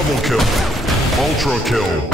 Ultra kill.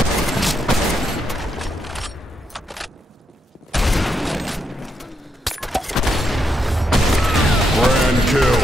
Grand kill.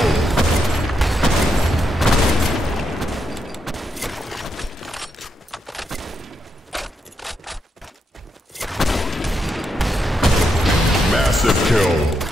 Massive kill.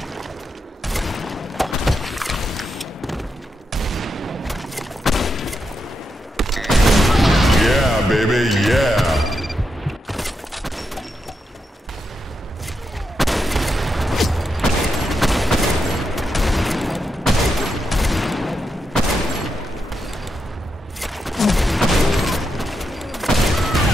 Baby, yeah.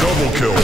Double kill.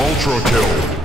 Ultra kill.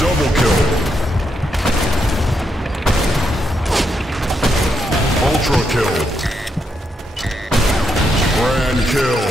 Double kill. Ultra kill. Grand kill.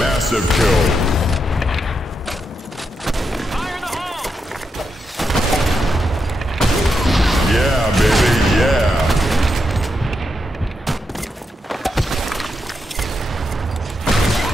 Massive kill. Yeah, baby, yeah.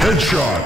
Headshot.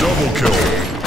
Double kill.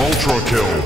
Ultra kill.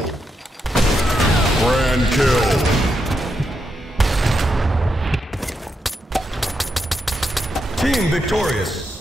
Grand kill. Team victorious.